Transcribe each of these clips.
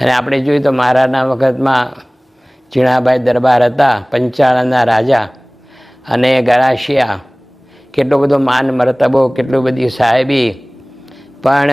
અને આપણે જોઈએ તો મહારાજના વખતમાં ઝીણાભાઈ દરબાર હતા, પંચાળાના રાજા અને ગરાશિયા કેટલો બધો માન મરતબો, કેટલું બધી સાહેબી. પણ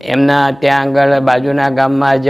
એમના ત્યાં આગળ બાજુના ગામમાં જ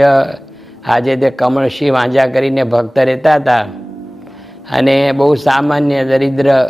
આજે તે કમળસિંહ વાંજા કરીને ભક્ત રહેતા હતા. અને બહુ સામાન્ય, દરિદ્ર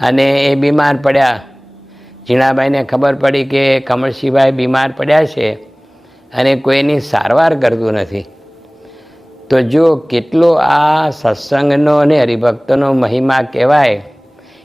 અને એ બીમાર પડ્યા. ઝીણાભાઈને ખબર પડી કે કમળસિંહભાઈ બીમાર પડ્યા છે. અને કોઈની સારવાર કરતું નથી. તો જો કેટલો આ સત્સંગનો અને હરિભક્તનો મહિમા કહેવાય,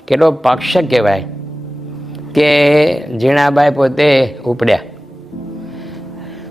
કેટલો પક્ષ કહેવાય કે ઝીણાભાઈ પોતે ઉપડ્યા.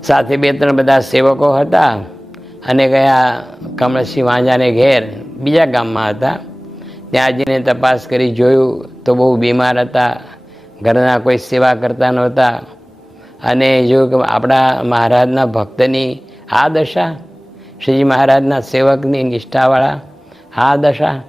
સાથે બે ત્રણ બધા સેવકો હતા અને ગયા કમળસિંહ વાંજાને ઘેર બીજા ગામમાં હતા. ત્યાં જઈને તપાસ કરી જોયું તો બહુ બીમાર હતા. ઘરના કોઈ સેવા કરતા નહોતા. અને જો આપણા મહારાજના ભક્તની આ દશા, શ્રીજી મહારાજના સેવકની નિષ્ઠાવાળા આ દશા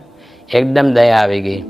એકદમ દયા આવી ગઈ.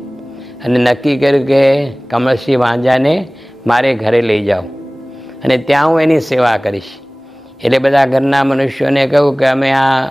અને નક્કી કર્યું કે કમળસિંહ વાંજાને મારે ઘરે લઈ જાઓ. અને ત્યાં હું એની સેવા કરીશ. એટલે બધા ઘરના મનુષ્યોને કહ્યું કે અમે આ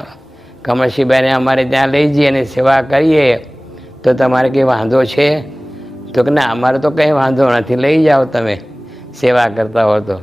કમળસિંહભાઈને અમારે ત્યાં લઈ જઈએ અને સેવા કરીએ. તો તમારે કંઈ વાંધો છે? તો કે ના, અમારે તો કંઈ વાંધો નથી. લઈ જાઓ તમે. સેવા કરતા હતો.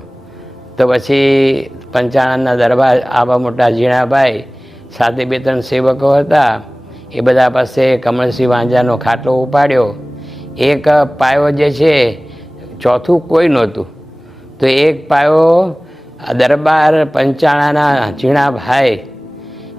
તો પછી પંચાણના દરબાર આવા મોટા ઝીણાભાઈ સાથે બે ત્રણ સેવકો હતા. એ બધા પાસે કમળસિંહ વાંજાનો ખાટલો ઉપાડ્યો. એક પાયો જે છે, ચોથું કોઈ નહોતું. તો એક પાયો દરબાર પંચાણાના ઝીણાભાઈ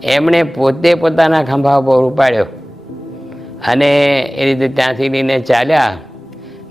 એમણે પોતે પોતાના ખંભા પર ઉપાડ્યો. અને એ રીતે ત્યાંથી લઈને ચાલ્યા.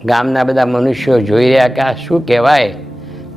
ગામના બધા મનુષ્યો જોઈ રહ્યા કે આ શું કહેવાય?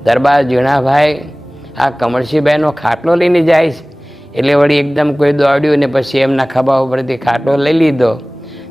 દરબાર ઝીણાભાઈ આ કમળસિંહભાઈનો ખાટલો લઈને જાય છે. એટલે વળી એકદમ કોઈ દોડ્યું ને પછી એમના ખભા ઉપરથી ખાટલો લઈ લીધો.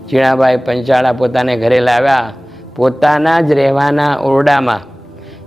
ઝીણાભાઈ પંચાળા પોતાને ઘરે લાવ્યા. પોતાના જ રહેવાના ઓરડામાં.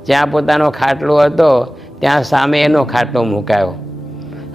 જ્યાં પોતાનો ખાટલો હતો, ત્યાં સામે એનો ખાટલો મુકાયો.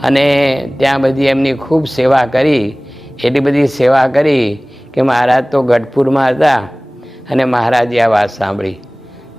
અને ત્યાં બધી એમની ખૂબ સેવા કરી. એટલી બધી સેવા કરી કે મહારાજ તો ગઢપુરમાં હતા. અને મહારાજે આ વાત સાંભળી.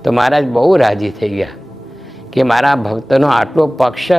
તો મહારાજ બહુ રાજી થઈ ગયા કે મારા ભક્તનો આટલો પક્ષ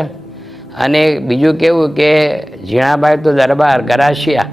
અને બીજું કેવું કે ઝીણાભાઈ તો દરબાર ગરાશિયા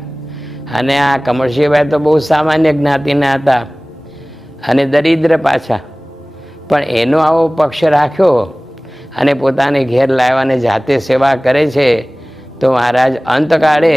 અને આ કમળસિંહભાઈ તો બહુ સામાન્ય જ્ઞાતિના હતા અને દરિદ્ર પાછા. પણ એનો આવો પક્ષ રાખ્યો અને પોતાને ઘેર લાવવાને જાતે સેવા કરે છે, તો મહારાજ અંતકાળે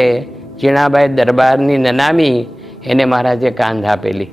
ઝીણાભાઈ દરબારની નનામી એને મહારાજે કાંધ આપેલી.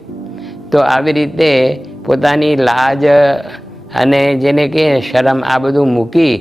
તો આવી રીતે પોતાની લાજ અને જેને કે શરમ આ બધું મૂકી,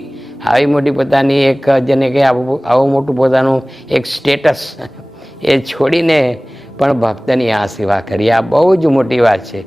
આવી મોટી પોતાની એક જેને કે આવું મોટું પોતાનું એક સ્ટેટસ એ છોડીને પણ ભક્તની આ સેવા કરી. આ બહુ જ મોટી વાત છે.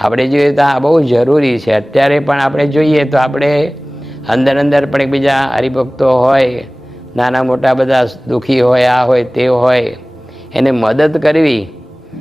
આપણે જોઈએ તો આ બહુ જરૂરી છે. અત્યારે પણ આપણે જોઈએ તો આપણે અંદર અંદર પણ એકબીજા હરિભક્તો હોય, નાના મોટા બધા દુઃખી હોય, આ હોય, તે હોય, એને મદદ કરવી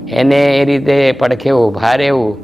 એને એ રીતે પડખે ભારેવું.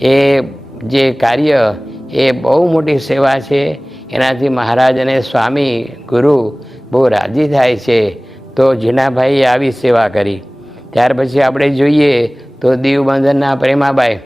એ જે કાર્ય, એ બહુ મોટી સેવા છે. એનાથી મહારાજ અને સ્વામી ગુરુ બહુ રાજી થાય છે. તો જીનાભાઈએ આવી સેવા કરી. ત્યાર પછી આપણે જોઈએ તો દીવબંધનના પ્રેમાબાઈ.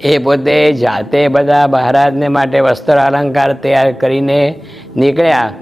એ પોતે જાતે બધા મહારાજને માટે વસ્ત્ર અલંકાર તૈયાર કરીને નીકળ્યા.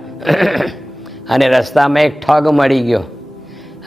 અને રસ્તામાં એક ઠગ મળી ગયો.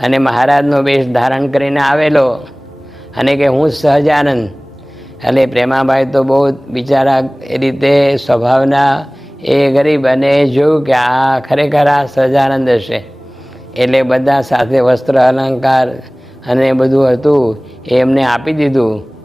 અને મહારાજનો વેશ ધારણ કરીને આવેલો અને કે હું સહજાનંદ. એટલે પ્રેમાભાઈ તો બહુ બિચારા એ રીતે સ્વભાવના એ ગરીબ અને જોયું કે આ ખરેખર આ સહજાનંદ હશે. એટલે બધા સાથે વસ્ત્ર અલંકાર અને બધું હતું એ એમને આપી દીધું.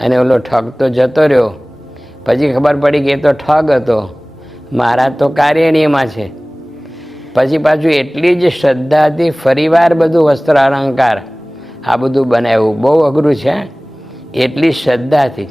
અને ઓલો ઠગ તો જતો રહ્યો. પછી ખબર પડી કે એ તો ઠગ હતો. મહારાજ તો કાર્યણીયમાં છે. પછી પાછું એટલી જ શ્રદ્ધાથી ફરીવાર બધું વસ્ત્ર અલંકાર. આ બધું બનાવ્યું. બહુ અઘરું છે એટલી શ્રદ્ધાથી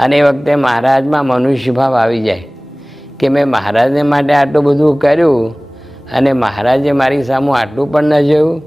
અને એ વખતે મહારાજમાં મનુષ્ય ભાવ આવી જાય કે મેં મહારાજને માટે આટલું બધું કર્યું અને મહારાજે મારી સામું આટલું પણ ન જોયું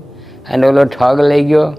અને ઓલો ઠગ લઈ ગયો.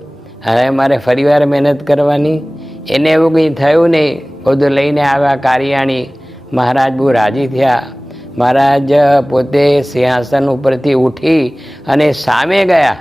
હવે મારે ફરીવાર મહેનત કરવાની. એને એવું કંઈ થયું નહીં. બધું લઈને આવ્યા, કારિયાણી, મહારાજ બહુ રાજી થયા. મહારાજ પોતે સિંહાસન ઉપરથી ઉઠી અને સામે ગયા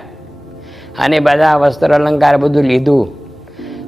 અને બધા વસ્ત્ર અલંકાર બધું લીધું.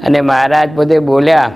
અને મહારાજ પોતે બોલ્યા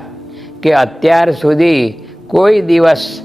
કે અત્યાર સુધી કોઈ દિવસ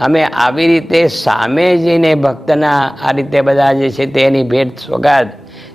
અમે આવી રીતે સામે જઈને ભક્તના આ રીતે બધા જે છે તેની ભેટ સોગાદ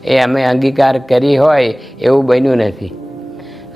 એ અમે અંગીકાર કરી હોય એવું બન્યું નથી.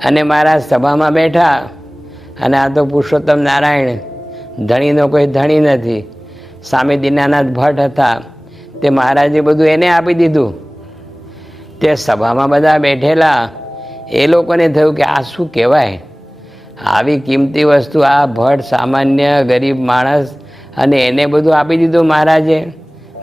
અને મારા સભામાં બેઠા અને આ તો પુરુષોત્તમ નારાયણ ધણીનો કોઈ ધણી નથી. સામે દીનાનાથ ભટ્ટ હતા. તે મહારાજે બધું એને આપી દીધું. તે સભામાં બધા બેઠેલા. એ લોકોને થયું કે આ શું કહેવાય? આવી કિંમતી વસ્તુ આ ભટ્ટ સામાન્ય ગરીબ માણસ અને એને બધું આપી દીધું મહારાજે.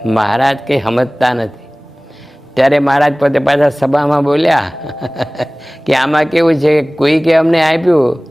મહારાજ કંઈ સમજતા નથી. ત્યારે મહારાજ પોતે પાછા સભામાં બોલ્યા, કે આમાં કેવું છે કોઈ કે અમને આપ્યું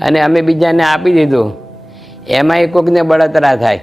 અને અમે બીજાને આપી દીધું. એમાંય કોકને બળતરા થાય.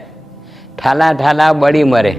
ઠાલા ઠાલા બળી મરે.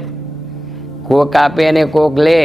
કોક આપે અને કોક લે,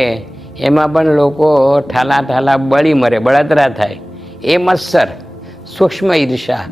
એમાં પણ લોકો ઠાલા ઠાલા બળી મરે, બળતરા થાય. એ મત્સર, સૂક્ષ્મ ઈર્ષા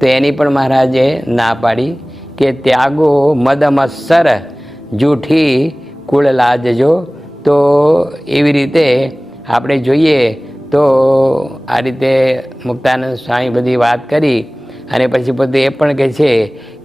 તો એની પણ મહારાજે ના પાડી કે ત્યાગો મદ મત્સર, જૂઠી કુળ લાજજો. તો એવી રીતે આપણે જોઈએ તો આ રીતે મુક્તાનંદ સ્વામી બધી વાત કરી અને પછી પોતે એ પણ કહે છે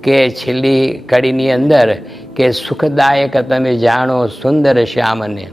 કે છેલ્લી કડીની અંદર કે સુખદાયક તમે જાણો સુંદર શ્યામને.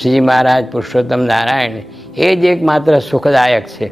શ્રીજી મહારાજ પુરુષોત્તમ નારાયણ, એ જ એકમાત્ર સુખદાયક છે.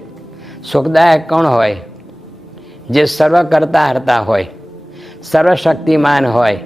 સુખદાયક કોણ હોય? જે સર્વ કરતા હરતા હોય સર્વશક્તિમાન હોય,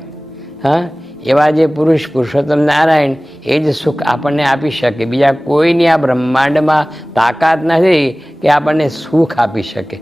હા? એવા જે પુરુષ પુરુષોત્તમ નારાયણ, એ જ સુખ આપણને આપી શકે. બીજા કોઈની આ બ્રહ્માંડમાં તાકાત નથી કે આપણને સુખ આપી શકે.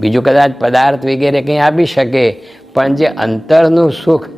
બીજું કદાચ પદાર્થ વગેરે કંઈ આપી શકે પણ જે અંતરનું સુખ,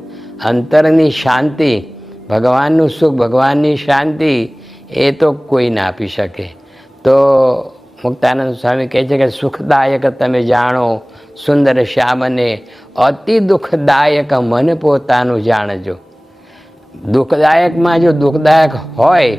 અંતરની શાંતિ, ભગવાનનું સુખ, ભગવાનની શાંતિ, એ તો કોઈ ના આપી શકે. તો મુક્તાનંદ સ્વામી કહે છે કે સુખદાયક તમે જાણો, સુંદર શ્યામને, અતિ દુઃખદાયક મન પોતાનું જાણજો. દુઃખદાયકમાં જો દુઃખદાયક હોય,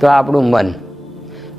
તો આપણું મન.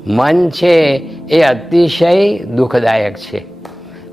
મન છે એ અતિશય દુઃખદાયક છે.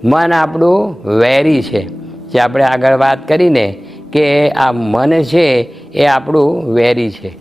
મન આપણું વેરી છે. જે આપણે આગળ વાત કરીને કે આ મન છે એ આપણું વેરી છે.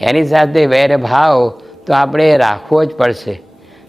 એની સાથે વેર ભાવ તો આપણે રાખવો જ પડશે.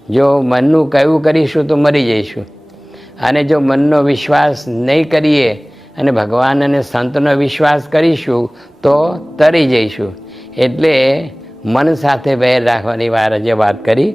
જો મનનું કયું કરીશું તો મરી જઈશું. અને જો મનનો વિશ્વાસ નહીં કરીએ અને ભગવાન અને સંતનો વિશ્વાસ કરીશું તો તરી જઈશું. એટલે મન સાથે વેર રાખવાની વાર જે વાત કરી.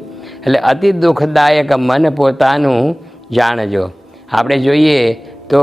એટલે અતિ દુઃખદાયક મન પોતાનું જાણજો. આપણે જોઈએ તો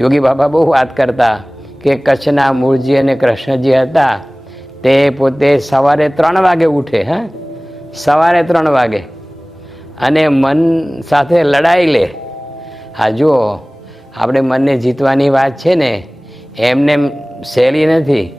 યોગી બાબા બહુ વાત કરતા કે કચ્છના મૂળજી અને કૃષ્ણજી હતા, તે પોતે સવારે ત્રણ વાગે ઉઠે, હા? સવારે ત્રણ વાગે. અને મન સાથે લડાઈ લે. હા, જુઓ, આપણે મનને જીતવાની વાત છે ને, એમને સહેલી નથી.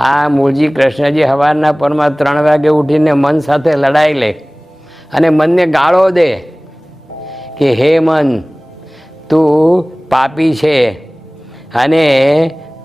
આ મૂળજી કૃષ્ણજી સવારના પરમાં ત્રણ વાગે ઉઠીને મન સાથે લડાઈ લે અને મનને ગાળો દે કે, હે મન, તું પાપી છે અને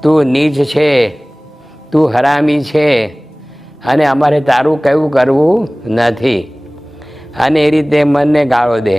તું નીચ છે, તું હરામી છે અને અમારે તારું કયું કરવું નથી. અને એ રીતે મનને ગાળો દે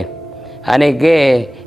અને કે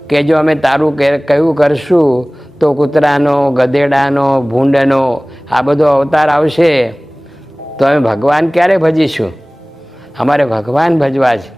કે જો અમે તારું કયું કરશું તો કૂતરાનો, ગધેડાનો, ભૂંડનો આ બધો અવતાર આવશે, તો અમે ભગવાન ક્યારે ભજીશું? અમારે ભગવાન ભજવા છે.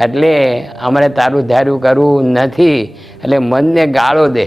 એટલે અમારે તારું ધાર્યું કરવું નથી, એટલે મનને ગાળો દે.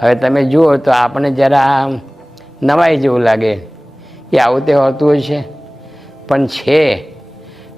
હવે તમે જુઓ તો આપણે જરા નવાઈ જેવું લાગે કે આવું તે હોતું હશે. પણ છે,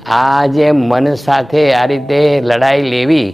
આ જે મન સાથે આ રીતે લડાઈ લેવી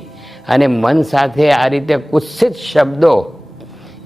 અને મન સાથે આ રીતે કુત્સિત શબ્દો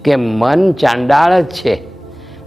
કે મન ચાંડાળ જ છે,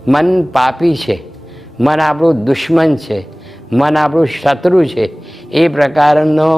મન પાપી છે, મન આપણું દુશ્મન છે, મન આપણું શત્રુ છે, એ પ્રકારનો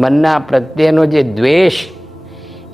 મનના પ્રત્યેનો જે દ્વેષ,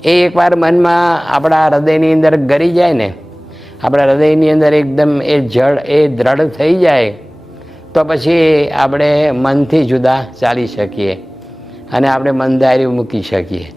એ એકવાર મનમાં આપણા હૃદયની અંદર ગરી જાય ને, આપણા હૃદયની અંદર એકદમ એ જળ, એ દ્રઢ થઈ જાય, તો પછી આપણે મનથી જુદા ચાલી શકીએ અને આપણે મનદારી મૂકી શકીએ.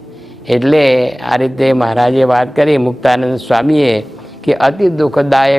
એટલે આ રીતે મહારાજે વાત કરી મુક્તાનંદ સ્વામીએ કે અતિ દુઃખદાયક